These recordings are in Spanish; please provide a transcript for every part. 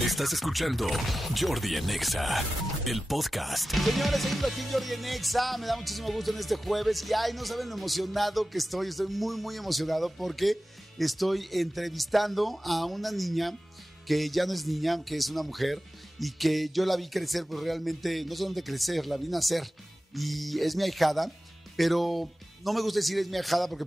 Estás escuchando Jordi en Exa, el podcast. Señores, seguimos aquí Jordi en Exa. Me da muchísimo gusto en este jueves. Y ay, no saben lo emocionado que estoy. Estoy muy, muy emocionado porque estoy entrevistando a una niña que ya no es niña, que es una mujer y que yo la vi crecer, pues realmente, no solamente crecer, la vi nacer. Y es mi ahijada, pero no me gusta decir es mi ahijada porque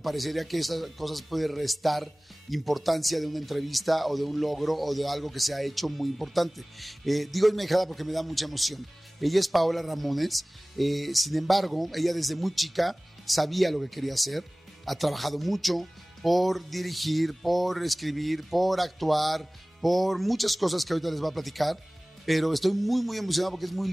parecería que esas cosas pueden restar importancia de una entrevista o de un logro o de algo que se ha hecho muy importante. Eh, digo es mi ahijada porque me da mucha emoción. Ella es Paola Ramones, eh, sin embargo, ella desde muy chica sabía lo que quería hacer, ha trabajado mucho por dirigir, por escribir, por actuar, por muchas cosas que ahorita les voy a platicar, pero estoy muy, muy emocionado porque es muy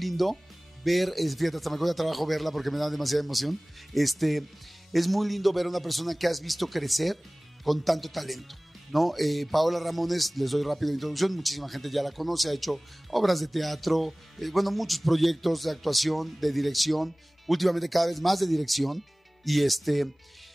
lindo ver, fíjate, hasta me cuesta trabajo verla porque me da demasiada emoción. Este, es muy lindo ver a una persona que has visto crecer con tanto talento. ¿no? Eh, Paola Ramones, les doy rápido introducción, muchísima gente ya la conoce, ha hecho obras de teatro, eh, bueno, muchos proyectos de actuación, de dirección, últimamente cada vez más de dirección, y este,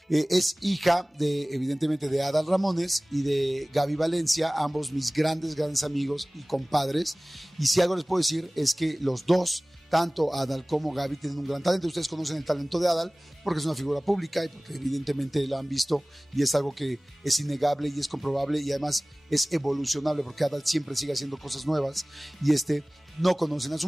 eh, es hija de, evidentemente, de Adal Ramones y de Gaby Valencia, ambos mis grandes, grandes amigos y compadres, y si algo les puedo decir es que los dos tanto Adal como Gaby tienen un gran talento. Ustedes conocen el talento de Adal porque es una figura pública y porque evidentemente la han visto y es algo que es innegable y es comprobable y además es evolucionable porque Adal siempre sigue haciendo cosas nuevas y este no conocen a su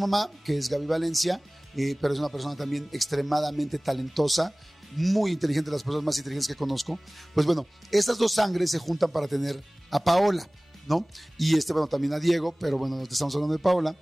mamá que es Gaby Valencia eh, pero es una persona también extremadamente talentosa muy inteligente, las personas más inteligentes que conozco. Pues bueno, estas dos sangres se juntan para tener a Paola, ¿no? Y este, bueno, también a Diego, pero bueno, estamos hablando de Paola.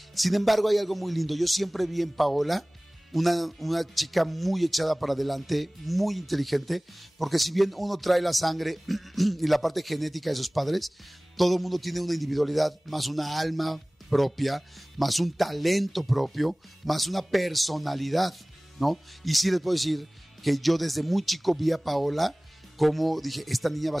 Sin embargo, hay algo muy lindo. Yo siempre vi en Paola una, una, chica muy echada para adelante, muy inteligente, porque si bien uno trae la sangre y la parte genética de sus padres, todo el mundo tiene una individualidad, más una alma propia, más un talento propio, más una personalidad, ¿no? Y sí les puedo decir que yo desde muy chico vi a Paola como dije, esta niña va a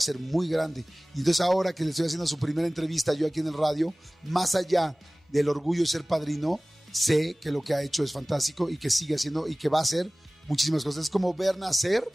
ser muy grande. Y entonces ahora que le estoy haciendo su primera entrevista yo aquí en el radio, más allá del orgullo de ser padrino, sé que lo que ha hecho es fantástico y que sigue haciendo y que va a hacer muchísimas cosas. Es como ver nacer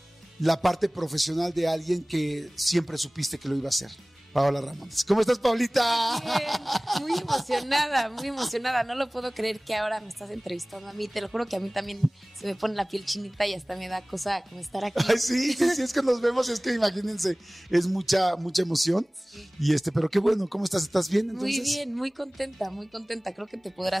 la parte profesional de alguien que siempre supiste que lo iba a hacer. Paola Ramones. ¿Cómo estás, Paulita? Bien, muy emocionada, muy emocionada. No lo puedo creer que ahora me estás entrevistando a mí. Te lo juro que a mí también se me pone la piel chinita y hasta me da cosa como estar aquí. Ay, sí, sí, sí, es que nos vemos, es que imagínense, es mucha, mucha emoción. Sí. Y este, pero qué bueno, ¿cómo estás? ¿Estás bien entonces? Muy bien, muy contenta, muy contenta. Creo que te podrá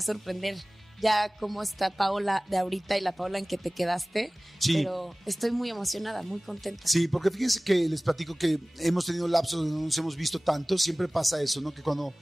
sorprender ya cómo está Paola de ahorita y la Paola en que te quedaste. Sí. Pero estoy muy emocionada, muy contenta. Sí, porque fíjense que les platico que hemos tenido lapsos donde no nos hemos visto tanto. Siempre pasa eso, ¿no? Que cuando,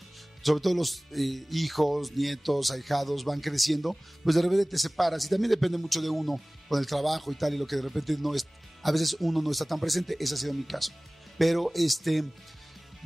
sobre todo los eh, hijos, nietos, ahijados van creciendo, pues de repente te separas. Y también depende mucho de uno con el trabajo y tal, y lo que de repente no es. A veces uno no está tan presente. Ese ha sido mi caso. Pero este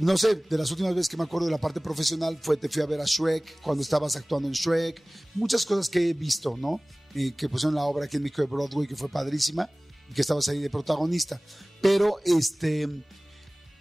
no sé, de las últimas veces que me acuerdo de la parte profesional fue te fui a ver a Shrek cuando estabas actuando en Shrek, muchas cosas que he visto, ¿no? Eh, que pusieron la obra aquí en México de Broadway que fue padrísima y que estabas ahí de protagonista. Pero este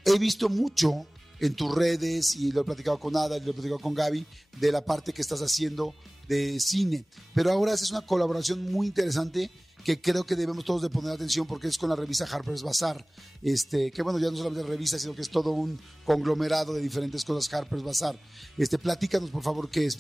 he visto mucho en tus redes y lo he platicado con Ada y lo he platicado con Gaby de la parte que estás haciendo de cine. Pero ahora haces una colaboración muy interesante que creo que debemos todos de poner atención porque es con la revista Harper's Bazaar, este, que bueno, ya no solamente revista, sino que es todo un conglomerado de diferentes cosas Harper's Bazaar. Este, platícanos, por favor, qué es,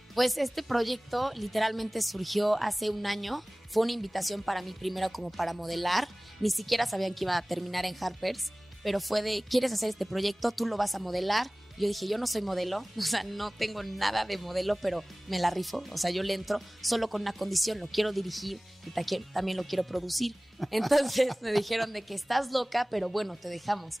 Pues este proyecto literalmente surgió hace un año. Fue una invitación para mí primero como para modelar. Ni siquiera sabían que iba a terminar en Harper's, pero fue de, ¿quieres hacer este proyecto? Tú lo vas a modelar yo dije, yo no soy modelo, o sea, no tengo nada de modelo, pero me la rifo, o sea, yo le entro solo con una condición, lo quiero dirigir y también lo quiero producir. Entonces me dijeron de que estás loca, pero bueno, te dejamos.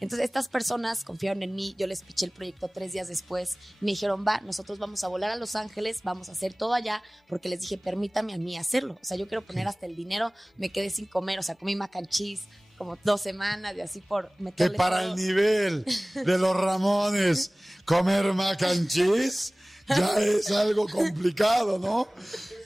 Entonces estas personas confiaron en mí, yo les piché el proyecto tres días después, me dijeron, va, nosotros vamos a volar a Los Ángeles, vamos a hacer todo allá, porque les dije, permítame a mí hacerlo, o sea, yo quiero poner hasta el dinero, me quedé sin comer, o sea, comí mac and cheese, como dos semanas y así por meterle Que para el nivel de los Ramones, comer mac and cheese ya es algo complicado, ¿no?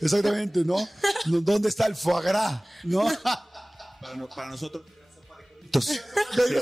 Exactamente, ¿no? ¿Dónde está el foie gras, no? Para, no, para nosotros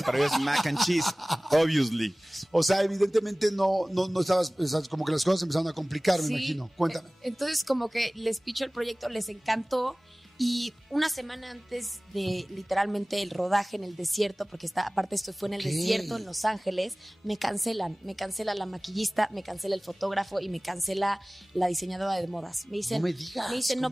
para ellos mac and cheese, obviously. O sea, evidentemente no, no, no estabas, como que las cosas empezaron a complicar, me imagino. Cuéntame. Entonces, como que les picho el proyecto, les encantó Y una semana antes de literalmente el rodaje en el desierto, porque está, aparte esto fue en el ¿Qué? desierto, en Los Ángeles, me cancelan. Me cancela la maquillista, me cancela el fotógrafo y me cancela la diseñadora de modas. Me dicen, No me digas, me dicen, no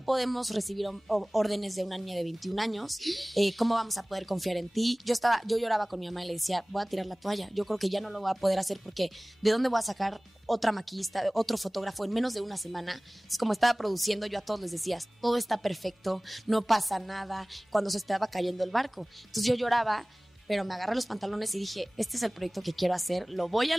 podemos recibir órdenes de una niña de 21 años. Eh, ¿Cómo vamos a poder confiar en ti? Yo estaba, yo lloraba con mi mamá y le decía, voy a tirar la toalla. Yo creo que ya no lo voy a poder hacer porque ¿de dónde voy a sacar otra maquillista, otro fotógrafo en menos de una semana? Es como estaba produciendo, yo a todos les decía, todo está perfecto, no pasa nada, cuando se estaba cayendo el barco. Entonces yo lloraba, pero me agarré los pantalones y dije, este es el proyecto que quiero hacer, lo voy a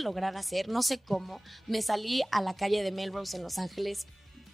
lograr hacer, no sé cómo. Me salí a la calle de Melrose en Los Ángeles,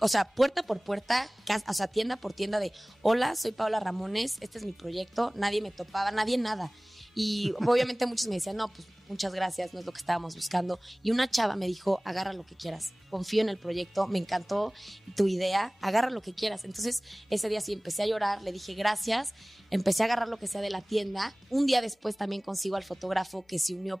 o sea, puerta por puerta, cas- o sea, tienda por tienda de, hola, soy Paula Ramones, este es mi proyecto, nadie me topaba, nadie nada. Y obviamente muchos me decían, no, pues muchas gracias, no es lo que estábamos buscando. Y una chava me dijo, agarra lo que quieras, confío en el proyecto, me encantó tu idea, agarra lo que quieras. Entonces ese día sí empecé a llorar, le dije gracias, empecé a agarrar lo que sea de la tienda. Un día después también consigo al fotógrafo que se unió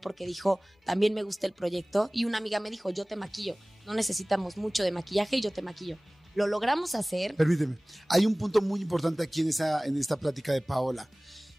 porque dijo, también me gusta el proyecto. Y una amiga me dijo, yo te maquillo, no necesitamos mucho de maquillaje y yo te maquillo. Lo logramos hacer. Permíteme. Hay un punto muy importante aquí en, esta plática de Paola.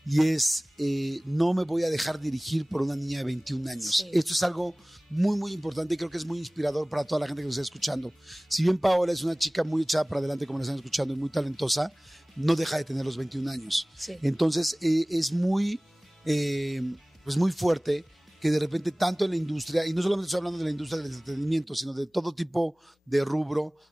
Y es, eh, no me voy a dejar dirigir por una niña de 21 años. Sí. Esto es algo muy, muy importante y creo que es muy inspirador para toda la gente que nos está escuchando. Si bien Paola es una chica muy echada para adelante, como la están escuchando, y muy talentosa, no deja de tener los 21 años. Sí. Entonces, eh, es muy, eh, pues muy fuerte que de repente tanto en la industria, y no solamente estoy hablando de la industria del entretenimiento, sino de todo tipo de rubro,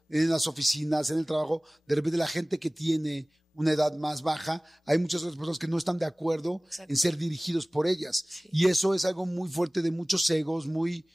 en las oficinas, en el trabajo, de repente la gente que tiene una edad más baja, hay muchas otras personas que no están de acuerdo Exacto. en ser dirigidos por ellas. Sí. Y eso es algo muy fuerte de muchos egos, muy,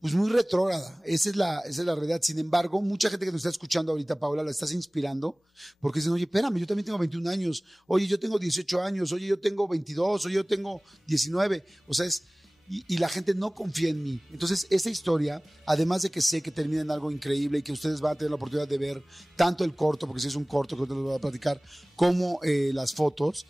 pues muy retrógrada. Esa es, la, esa es la realidad. Sin embargo, mucha gente que nos está escuchando ahorita, Paola, la estás inspirando porque dicen, oye, espérame, yo también tengo 21 años, oye, yo tengo 18 años, oye, yo tengo 22, oye, yo tengo 19. O sea, es, y, la gente no confía en mí. Entonces, esa historia, además de que sé que termina en algo increíble y que ustedes van a tener la oportunidad de ver tanto el corto, porque si es un corto que les voy a platicar, como eh, las fotos,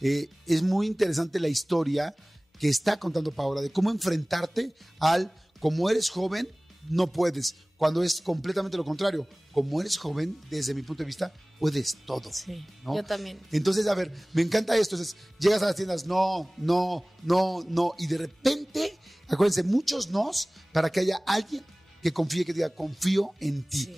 eh, es muy interesante la historia que está contando Paola de cómo enfrentarte al, como eres joven, no puedes, cuando es completamente lo contrario. Como eres joven, desde mi punto de vista, puedes todo. Sí, ¿no? yo también. Entonces, a ver, me encanta esto. Entonces, llegas a las tiendas, no, no, no, no. Y de repente, acuérdense, muchos nos para que haya alguien que confíe, que diga, confío en ti. Sí.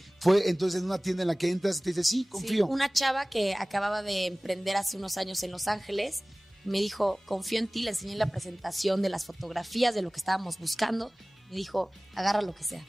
Fue entonces en una tienda en la que entras y te dice, sí, confío. Sí, una chava que acababa de emprender hace unos años en Los Ángeles me dijo, confío en ti, le enseñé la presentación de las fotografías, de lo que estábamos buscando. Me dijo, agarra lo que sea.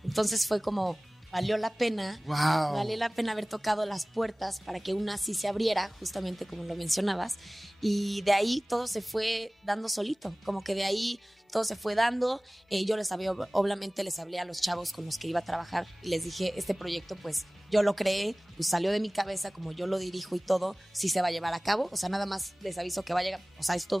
Entonces fue como, valió la pena, wow. valió la pena haber tocado las puertas para que una sí se abriera, justamente como lo mencionabas. Y de ahí todo se fue dando solito, como que de ahí todo se fue dando. Eh, yo les hablé, obviamente les hablé a los chavos con los que iba a trabajar y les dije, este proyecto pues yo lo creé, pues salió de mi cabeza, como yo lo dirijo y todo, sí se va a llevar a cabo. O sea, nada más les aviso que va a llegar, o sea, esto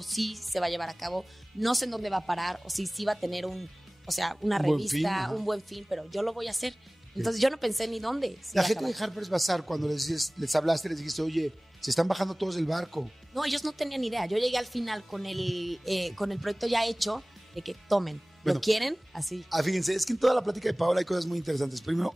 sí se va a llevar a cabo. No sé en dónde va a parar o si sí va a tener un, o sea, una Un buen revista, fin, ajá. un buen fin, pero yo lo voy a hacer. Entonces yo no pensé ni dónde. La gente de. Harper's Bazaar, cuando les, les hablaste, les dijiste, oye, se están bajando todos del barco. No, ellos no tenían idea. Yo llegué al final con el, eh, con el proyecto ya hecho de que tomen. Bueno. ¿Lo quieren? Así. Ah, fíjense, es que en toda la plática de Paola hay cosas muy interesantes. Primero,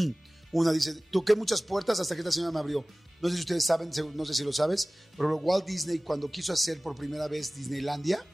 una dice, toqué muchas puertas hasta que esta señora me abrió. No sé si ustedes saben, no sé si lo sabes, pero Walt Disney cuando quiso hacer por primera vez Disneylandia,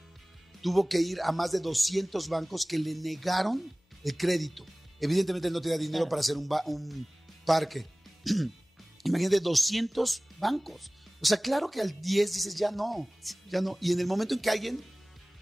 tuvo que ir a más de 200 bancos que le negaron el crédito. Evidentemente él no tenía dinero Claro. para hacer un parque. Imagínate 200 bancos. O sea, claro que al 10 dices, ya no, ya no. Y en el momento en que alguien,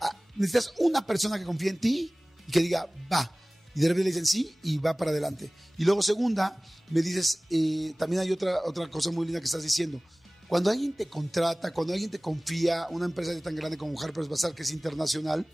ah, necesitas una persona que confíe en ti y que diga, va. Y de repente le dicen sí y va para adelante. Y luego, segunda, me dices, eh, también hay otra, otra cosa muy linda que estás diciendo. Cuando alguien te contrata, cuando alguien te confía, una empresa tan grande como Harper's Bazaar, que es internacional,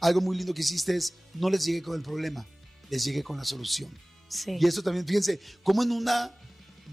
algo muy lindo que hiciste es, no les llegué con el problema, les llegué con la solución. Sí. Y eso también, fíjense, como en una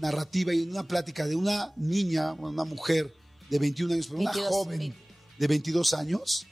narrativa y en una plática de una niña, una mujer de 21 años, pero una 22, joven sí. de 22 años,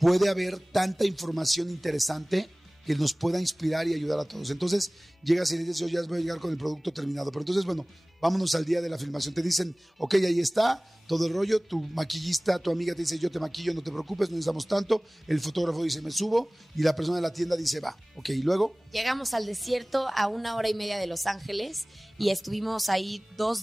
puede haber tanta información interesante que nos pueda inspirar y ayudar a todos. Entonces llegas y dices, yo ya voy a llegar con el producto terminado. Pero entonces, bueno, vámonos al día de la filmación. Te dicen, ok, ahí está, todo el rollo, tu maquillista, tu amiga te dice, yo te maquillo, no te preocupes, no necesitamos tanto. El fotógrafo dice, me subo. Y la persona de la tienda dice, va, ok, y luego... Llegamos al desierto a una hora y media de Los Ángeles y estuvimos ahí dos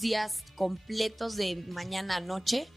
días completos de mañana a noche.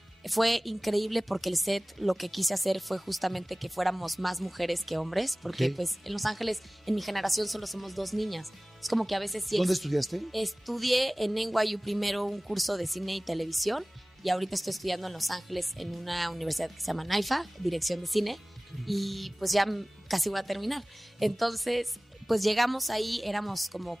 Fue increíble porque el set lo que quise hacer fue justamente que fuéramos más mujeres que hombres, porque pues en Los Ángeles, en mi generación solo somos dos niñas. Es como que a veces sí ¿Dónde estudiaste? Estudié en NYU primero un curso de cine y televisión y ahorita estoy estudiando en Los Ángeles en una universidad que se llama NAIFA, dirección de cine, y pues ya casi voy a terminar. Entonces, pues llegamos ahí, éramos como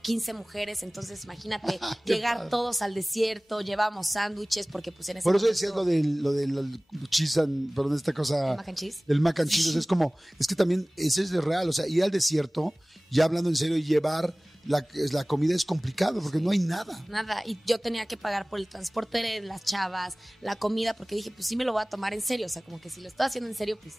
15 mujeres, entonces imagínate llegar padre. todos al desierto, llevábamos sándwiches porque pues en ese Por eso momento- decías lo del, lo del cheese and- perdón, esta cosa... mac and cheese. del mac and cheese. O sea, es como, es que también ese es de real, o sea, ir al desierto, ya hablando en serio, y llevar la, la comida es complicado porque no hay nada. Nada, y yo tenía que pagar por el transporte de las chavas, la comida, porque dije, pues sí me lo voy a tomar en serio, o sea, como que si lo estoy haciendo en serio, pues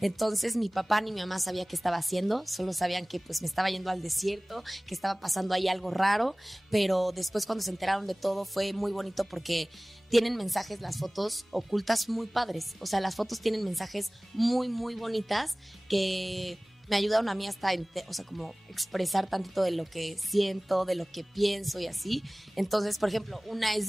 Entonces mi papá ni mi mamá sabía qué estaba haciendo, solo sabían que pues me estaba yendo al desierto, que estaba pasando ahí algo raro, pero después cuando se enteraron de todo fue muy bonito porque tienen mensajes las fotos ocultas muy padres, o sea, las fotos tienen mensajes muy, muy bonitas que me ayudaron a mí hasta, o sea, como expresar tantito de lo que siento, de lo que pienso y así. Entonces, por ejemplo, una es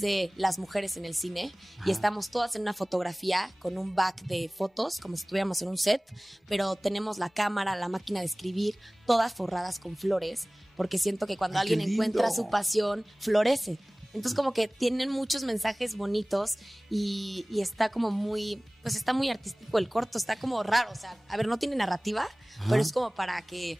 de las mujeres en el cine y estamos todas en una fotografía con un back de fotos, como si estuviéramos en un set, pero tenemos la cámara, la máquina de escribir, todas forradas con flores, porque siento que cuando Ay, alguien encuentra su pasión, florece. Entonces como que tienen muchos mensajes bonitos y, y está como muy, pues está muy artístico el corto, está como raro, o sea, a ver, no tiene narrativa, pero es como para que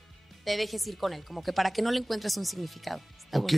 te dejes ir con él, como que para que no le encuentres un significado. Ok,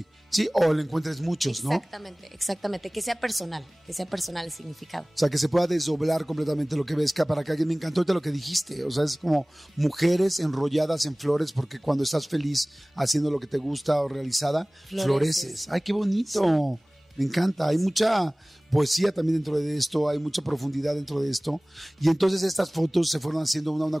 sí, o le encuentres muchos, ¿no? Exactamente, exactamente, que sea personal, que sea personal el significado. O sea, que se pueda desdoblar completamente lo que ves, que para que alguien me encantó ahorita lo que dijiste. O sea, es como mujeres enrolladas en flores, porque cuando estás feliz haciendo lo que te gusta o realizada, Floreces. floreces. Ay, qué bonito. Me encanta. Hay mucha poesía también dentro de esto, hay mucha profundidad dentro de esto. Y entonces estas fotos se fueron haciendo una a una.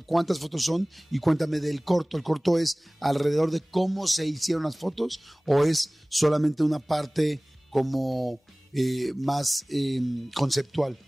¿Cuántas fotos son? Y cuéntame del corto. ¿El corto es alrededor de cómo se hicieron las fotos o es solamente una parte como eh, más eh, conceptual?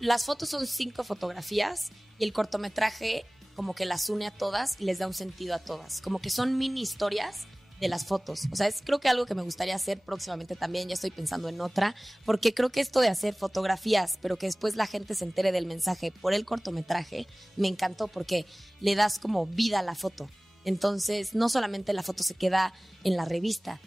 Las fotos son cinco fotografías y el cortometraje como que las une a todas y les da un sentido a todas. Como que son mini historias de las fotos. O sea, es creo que algo que me gustaría hacer próximamente también, ya estoy pensando en otra, porque creo que esto de hacer fotografías, pero que después la gente se entere del mensaje por el cortometraje, me encantó porque le das como vida a la foto. Entonces, no solamente la foto se queda en la revista,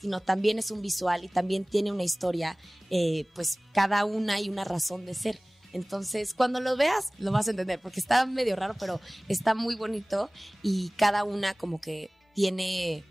sino también es un visual y también tiene una historia, eh, pues cada una y una razón de ser. Entonces, cuando lo veas, lo vas a entender, porque está medio raro, pero está muy bonito y cada una como que tiene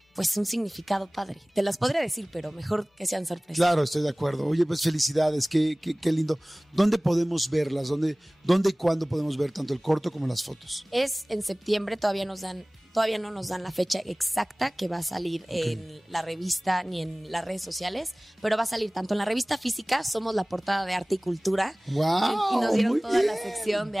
pues un significado padre. Te las podría decir, pero mejor que sean sorpresas. Claro, estoy de acuerdo. Oye, pues felicidades, qué, qué, qué lindo. ¿Dónde podemos verlas? ¿Dónde, ¿Dónde y cuándo podemos ver tanto el corto como las fotos? Es en septiembre, todavía nos dan todavía no nos dan la fecha exacta que va a salir en la revista ni en las redes sociales, pero va a salir tanto en la revista física, somos la portada de arte y cultura, ¡Wow! y nos dieron toda la sección de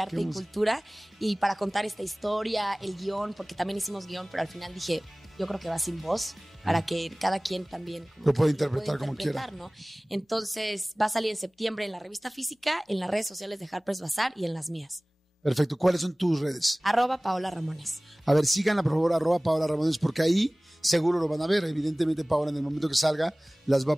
arte y cultura y para contar esta historia, el guion, porque también hicimos guion, pero al final dije, yo creo que va sin voz para que cada quien también Lo que pueda interpretar como ¿no? Entonces va a salir en septiembre en la revista física, en las redes sociales de Harper's Bazaar y en las mías. Perfecto. ¿Cuáles son tus redes? Arroba Paola Ramones. A ver, síganla por favor, arroba Paola Ramones, porque ahí seguro lo van a ver. Evidentemente, Paola en el momento que salga las va a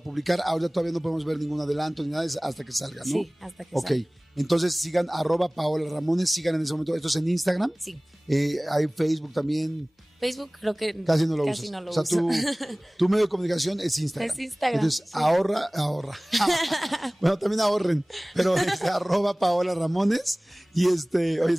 publicar. Ahora todavía no podemos ver ningún adelanto ni nada es hasta que salga, ¿no? Sí, hasta que Ok. salga. Entonces sigan arroba Paola Ramones, sigan en ese momento. Esto es en Instagram. Sí. Eh, hay Facebook también. Facebook creo que Casi no lo casi usas. no lo o sea, uso. tu, tu medio de comunicación es Instagram. Es Instagram, Entonces, sí. ahorra, ahorra. bueno, también ahorren, pero es arroba Paola Ramones. Y este, oye,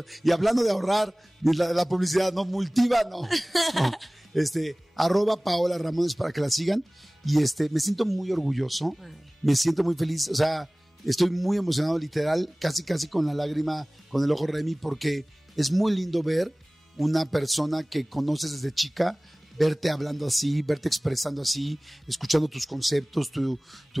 y hablando de ahorrar, la, la publicidad, no, multiva, no. No. Este, arroba Paola Ramones para que la sigan. Y este, me siento muy orgulloso, me siento muy feliz, o sea, estoy muy emocionado, literal, casi, casi con la lágrima, con el ojo Remy, porque es muy lindo ver una persona que conoces desde chica, verte hablando así, verte expresando así, escuchando tus conceptos, tu, tu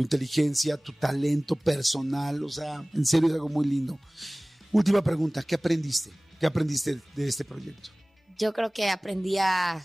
inteligencia, tu talento personal, o sea, en serio es algo muy lindo. Última pregunta, ¿qué aprendiste? ¿Qué aprendiste de este proyecto? yo creo que aprendí a,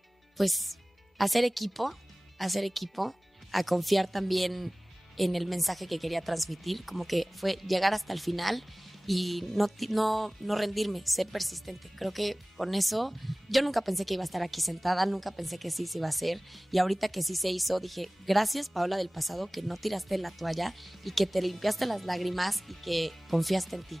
pues, hacer equipo, hacer equipo, a confiar también en el mensaje que quería transmitir, como que fue llegar hasta el final y no, no, no rendirme, ser persistente. Creo que con eso yo nunca pensé que iba a estar aquí sentada, nunca pensé que sí se iba a hacer y ahorita que sí se hizo dije, gracias Paola del pasado que no tiraste la toalla y que te limpiaste las lágrimas y que confiaste en ti.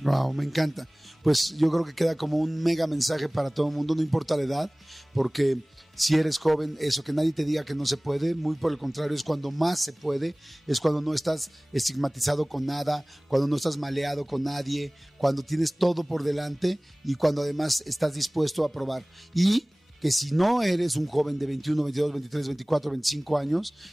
Wow, me encanta. Pues yo creo que queda como un mega mensaje para todo el mundo, no importa la edad, porque si eres joven, eso que nadie te diga que no se puede, muy por el contrario, es cuando más se puede, es cuando no estás estigmatizado con nada, cuando no estás maleado con nadie, cuando tienes todo por delante y cuando además estás dispuesto a probar. Y que si no eres un joven de 21, 22, 23, 24, 25 años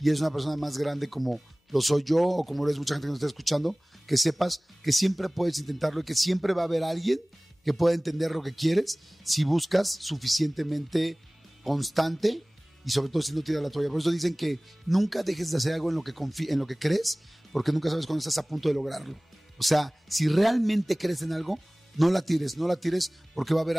y eres una persona más grande como lo soy yo o como lo es mucha gente que nos está escuchando, que sepas que siempre puedes intentarlo y que siempre va a haber alguien que pueda entender lo que quieres si buscas suficientemente constante y sobre todo si no tiras la toalla. Por eso dicen que nunca dejes de hacer algo en lo que en lo que crees, porque nunca sabes cuándo estás a punto de lograrlo. O sea, si realmente crees en algo, no la tires, no la tires porque va a haber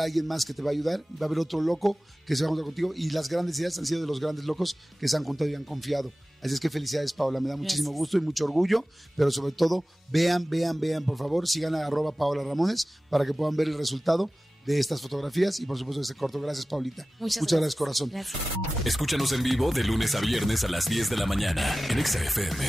alguien más que te va a ayudar, va a haber otro loco que se va a juntar contigo y las grandes ideas han sido de los grandes locos que se han juntado y han confiado. Así es que felicidades, Paola, me da muchísimo Gracias. gusto y mucho orgullo, pero sobre todo vean, vean, vean, por favor, sigan a arroba Paola Ramones para que puedan ver el resultado de estas fotografías y por supuesto de este corto. Gracias, Paulita. Muchas, gracias, corazón. Gracias. Escúchanos en vivo de lunes a viernes a las 10 de la mañana en Exa FM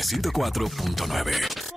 104.9.